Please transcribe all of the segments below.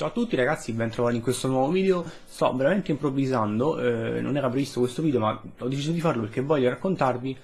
Ciao a tutti ragazzi, ben trovati in questo nuovo video. Sto veramente improvvisando, eh, non era previsto questo video ma ho deciso di farlo perché voglio raccontarvi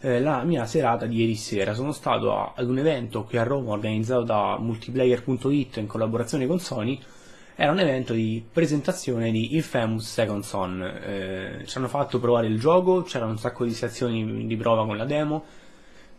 eh, la mia serata di ieri sera. Sono stato a, ad un evento qui a Roma organizzato da multiplayer.it in collaborazione con Sony. Era un evento di presentazione di Infamous Second Son. Eh, ci hanno fatto provare il gioco, c'erano un sacco di sezioni di prova con la demo.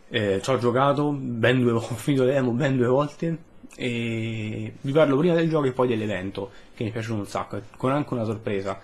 Eh, ci ho giocato, ben due, ho finito la demo ben due volte e vi parlo prima del gioco e poi dell'evento che mi è piaciuto un sacco con anche una sorpresa.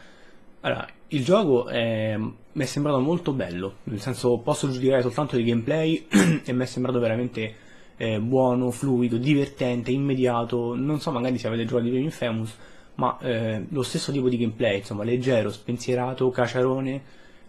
Allora il gioco è, mi è sembrato molto bello nel senso posso giudicare soltanto di gameplay e mi è sembrato veramente eh, buono, fluido, divertente, immediato. Non so magari se avete giocato di prima Infamous ma eh, lo stesso tipo di gameplay insomma leggero, spensierato, caciarone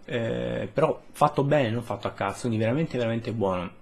eh, però fatto bene, non fatto a cazzo quindi veramente veramente buono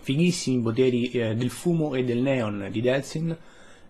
fighissimi poteri eh, del fumo e del neon di Delsin.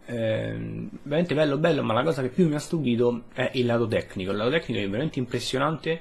Eh, veramente bello bello ma la cosa che più mi ha stupito è il lato tecnico. Il lato tecnico è veramente impressionante.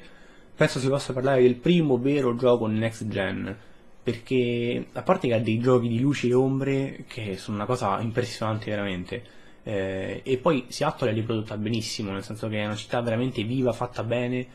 Penso si possa parlare del primo vero gioco next gen perché a parte che ha dei giochi di luci e ombre che sono una cosa impressionante veramente eh, e poi si attua e riprodotta benissimo nel senso che è una città veramente viva fatta bene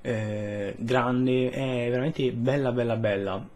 eh, grande è veramente bella bella bella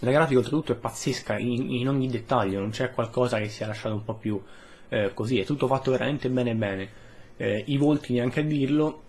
la grafica oltretutto è pazzesca in, in, ogni dettaglio, non c'è qualcosa che sia lasciato un po' più eh, così, è tutto fatto veramente bene bene. Eh, I volti neanche a dirlo,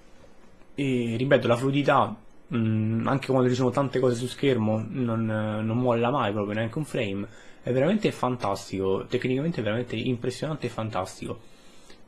e ripeto, la fluidità, mh, mm, anche quando ci sono tante cose su schermo, non, non molla mai proprio neanche un frame, è veramente fantastico, tecnicamente veramente impressionante e fantastico.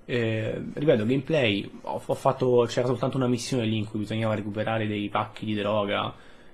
Eh, ripeto, gameplay, ho, ho fatto, c'era soltanto una missione lì in cui bisognava recuperare dei pacchi di droga,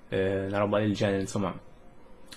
eh, una roba del genere, insomma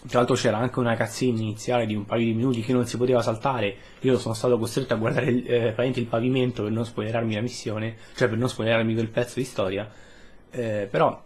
tra l'altro c'era anche una cazzina iniziale di un paio di minuti che non si poteva saltare. Io sono stato costretto a guardare eh, il pavimento per non spoilerarmi la missione, cioè per non spoilerarmi quel pezzo di storia. Eh, però,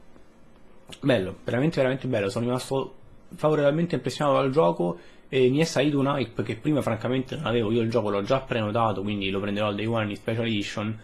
bello, veramente veramente bello. Sono rimasto favorevolmente impressionato dal gioco e mi è salito un hype che prima francamente non avevo. Io il gioco l'ho già prenotato, quindi lo prenderò al day one in special edition.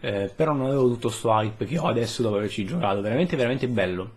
Eh, però non avevo tutto questo hype che ho adesso dopo averci giocato. Veramente veramente bello.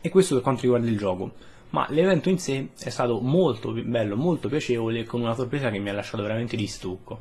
E questo per quanto riguarda il gioco ma l'evento in sé è stato molto bello, molto piacevole, con una sorpresa che mi ha lasciato veramente di stucco.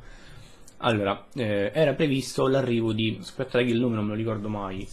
Allora, eh, era previsto l'arrivo di, aspettate che il nome non me lo ricordo mai,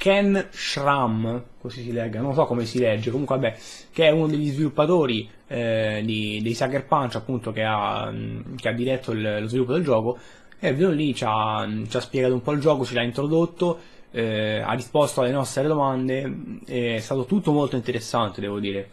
Ken Schramm, così si legge, non so come si legge, comunque vabbè, che è uno degli sviluppatori eh, di, dei Sucker Punch, appunto, che ha, che ha diretto il, lo sviluppo del gioco, e venuto lì, ci ha, ci ha spiegato un po' il gioco, ce l'ha introdotto, eh, ha risposto alle nostre domande, è stato tutto molto interessante devo dire.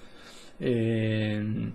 Eh,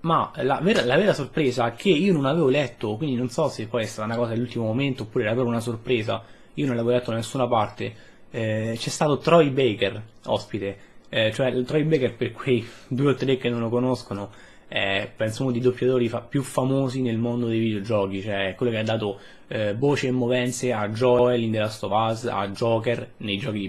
ma la vera, la vera, sorpresa che io non avevo letto, quindi non so se poi è stata una cosa dell'ultimo momento oppure era proprio una sorpresa, io non l'avevo letto da nessuna parte, eh, c'è stato Troy Baker ospite, eh, cioè Troy Baker per quei due o tre che non lo conoscono è penso uno dei doppiatori fa- più famosi nel mondo dei videogiochi, cioè quello che ha dato eh, voce e movenze a Joel in The Last of Us, a Joker nei giochi di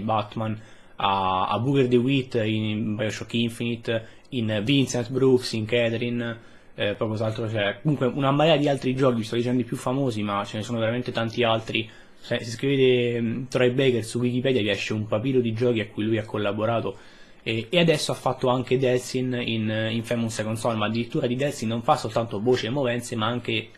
Batman, a, a Booker DeWitt in Bioshock Infinite, in Vincent Brooks, in Catherine, eh, poi cos'altro c'è. Comunque una marea di altri giochi, sto dicendo i più famosi, ma ce ne sono veramente tanti altri. Se, se scrivete um, Troy Baker su Wikipedia vi esce un papiro di giochi a cui lui ha collaborato e, e adesso ha fatto anche Delsin in, in Famous Second Son, ma addirittura di Delsin non fa soltanto voce e movenze, ma anche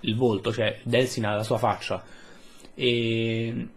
il volto, cioè Delsin ha la sua faccia. E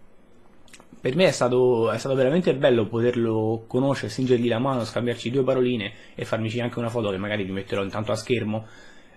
per me è stato, è stato, veramente bello poterlo conoscere, stringergli la mano, scambiarci due paroline e farmici anche una foto che magari vi metterò intanto a schermo.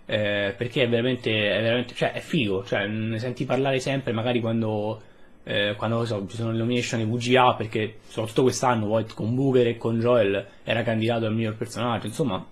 Eh, perché è veramente, è veramente, cioè è figo, cioè ne senti parlare sempre, magari quando eh, quando so, ci sono le nomination di VGA perché soprattutto quest'anno poi con Booker e con Joel era candidato al miglior personaggio insomma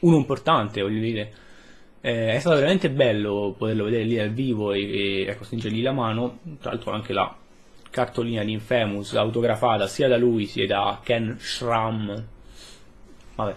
uno importante voglio dire. Eh, è stato veramente bello poterlo vedere lì dal vivo e, e ecco, stringergli la mano. Tra l'altro anche la cartolina di Infamous autografata sia da lui sia da Ken Schramm. Vabbè.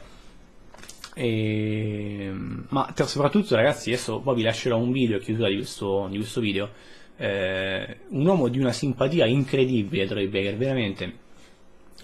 E... ma soprattutto ragazzi adesso poi vi lascerò un video a chiusura di questo, di questo video eh, un uomo di una simpatia incredibile Troy Baker, veramente.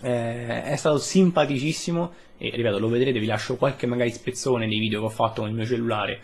Eh, è stato simpaticissimo e ripeto lo vedrete vi lascio qualche magari spezzone dei video che ho fatto con il mio cellulare.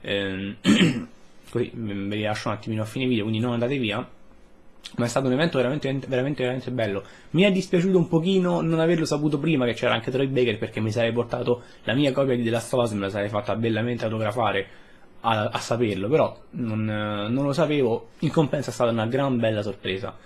Eh, così ve li lascio un attimino a fine video quindi non andate via. Ma è stato un evento veramente, veramente, veramente bello. Mi è dispiaciuto un pochino non averlo saputo prima che c'era anche Troy Baker perché mi sarei portato la mia copia di The Last of Us, me la sarei fatta bellamente autografare a, a saperlo, però non, non lo sapevo, in compenso è stata una gran bella sorpresa.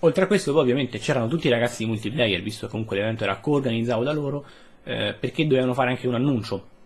Oltre a questo poi ovviamente c'erano tutti i ragazzi di multiplayer, visto che comunque l'evento era co-organizzato da loro, eh, perché dovevano fare anche un annuncio.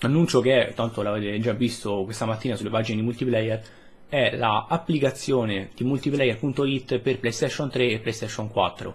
Annuncio che, tanto l'avete già visto questa mattina sulle pagine di multiplayer, è l'applicazione di multiplayer.it per PlayStation 3 e PlayStation 4.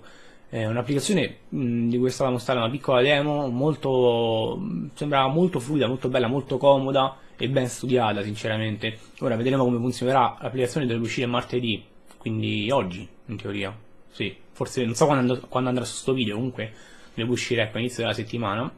È un'applicazione mh, di cui è stata mostrata una piccola demo, molto, sembrava molto fluida, molto bella, molto comoda e ben studiata sinceramente. Ora vedremo come funzionerà, l'applicazione dovrebbe uscire martedì, quindi oggi in teoria. Sì, forse non so quando, andrà, quando andrà su sto video, comunque deve uscire ecco, all'inizio della settimana.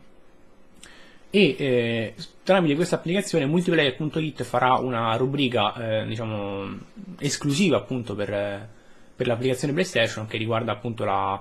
E eh, tramite questa applicazione multiplayer.it farà una rubrica eh, diciamo esclusiva appunto per, per l'applicazione PlayStation che riguarda appunto la,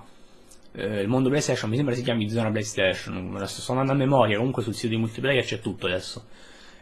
eh, il mondo PlayStation, mi sembra si chiami Zona PlayStation, sto andando a memoria, comunque sul sito di multiplayer c'è tutto adesso.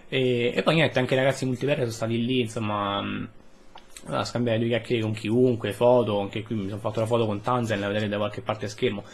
E, e poi niente, anche i ragazzi multiplayer sono stati lì, insomma, a scambiare due chiacchiere con chiunque, foto, anche qui mi sono fatto la foto con Tanzen, la vedrete da qualche parte a schermo.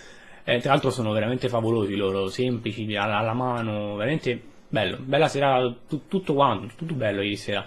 Eh, tra l'altro sono veramente favolosi loro, semplici, alla, alla mano, veramente bello, bella sera, tu, tutto quanto, tutto bello ieri sera.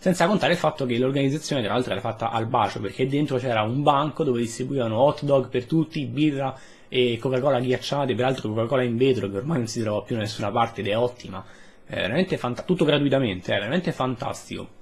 Senza contare il fatto che l'organizzazione tra l'altro era fatta al bacio, perché dentro c'era un banco dove distribuivano hot dog per tutti, birra e Coca-Cola ghiacciate, peraltro Coca-Cola in vetro che ormai non si trova più da nessuna parte ed è ottima. È veramente fanta- tutto gratuitamente, è veramente fantastico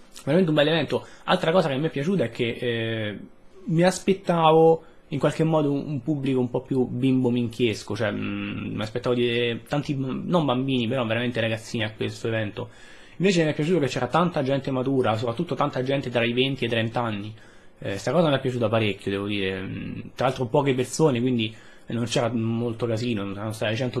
veramente un bel evento. Altra cosa che mi è piaciuta è che eh, mi aspettavo in qualche modo un, un, pubblico un po' più bimbo minchiesco, cioè mh, mm, mi aspettavo di vedere tanti, non bambini, però veramente ragazzini a questo evento. Invece mi è piaciuto che c'era tanta gente matura, soprattutto tanta gente tra i 20 e i 30 anni. Questa eh, cosa mi è piaciuta parecchio, devo dire. Mm, tra l'altro poche persone, quindi non c'era molto casino, erano state 100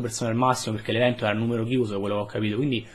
persone al massimo perché l'evento era a numero chiuso, quello che ho capito. Quindi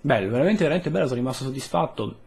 bello, veramente, veramente bello, sono rimasto soddisfatto.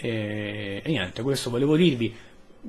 E, e, niente, questo volevo dirvi.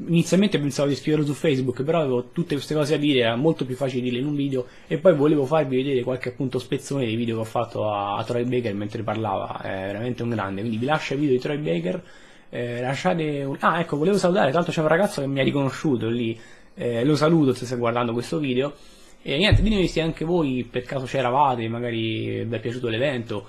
Inizialmente pensavo di scriverlo su Facebook, però avevo tutte queste cose a dire, era molto più facile dirle in un video. E poi volevo farvi vedere qualche appunto spezzone dei video che ho fatto a, a Troy Baker mentre parlava, è veramente un grande, quindi vi lascio il video di Troy Baker, eh, lasciate un... Ah ecco, volevo salutare, tanto c'è un ragazzo che mi ha riconosciuto lì, eh, lo saluto se stai guardando questo video e niente, ditemi se anche voi per caso c'eravate, magari vi è piaciuto l'evento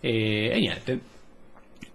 e, e niente,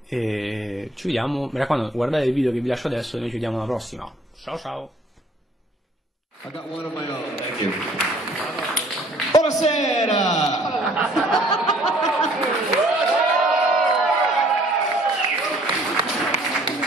e ci vediamo, mi raccomando, guardate il video che vi lascio adesso e noi ci vediamo alla prossima. Ciao ciao! Buonasera!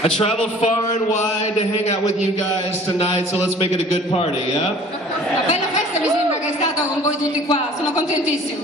I traveled far and wide to hang out with you guys tonight, so let's make it a good party, yeah? Una bella festa mi sembra che è stata con voi tutti qua, sono contentissimo.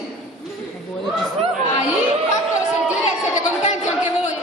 Dai, fatelo sentire, siete contenti anche voi?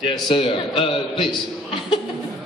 Yes, sir. Uh, please.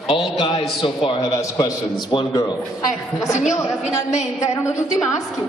All guys so far have asked questions, one girl. Eh, la signora, finalmente, erano tutti maschi.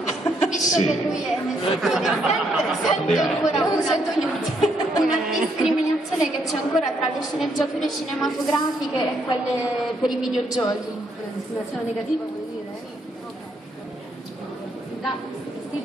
Visto sì. che lui è nel settore, sente ancora non sento niente. una discriminazione che c'è ancora tra le sceneggiature cinematografiche e quelle per i videogiochi. Una discriminazione negativa vuol dire? Sì.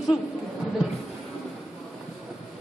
True.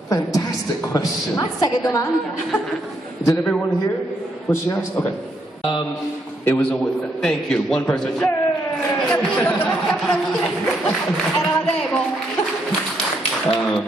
Fantastic question. Mazza che domanda. Did everyone hear what she asked? Okay. Um, it was a. Thank you. One person. Era la demo. Um,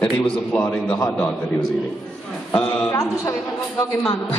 and he was applauding the hot dog that he was eating. Um, c'aveva il hot dog in mano.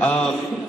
um,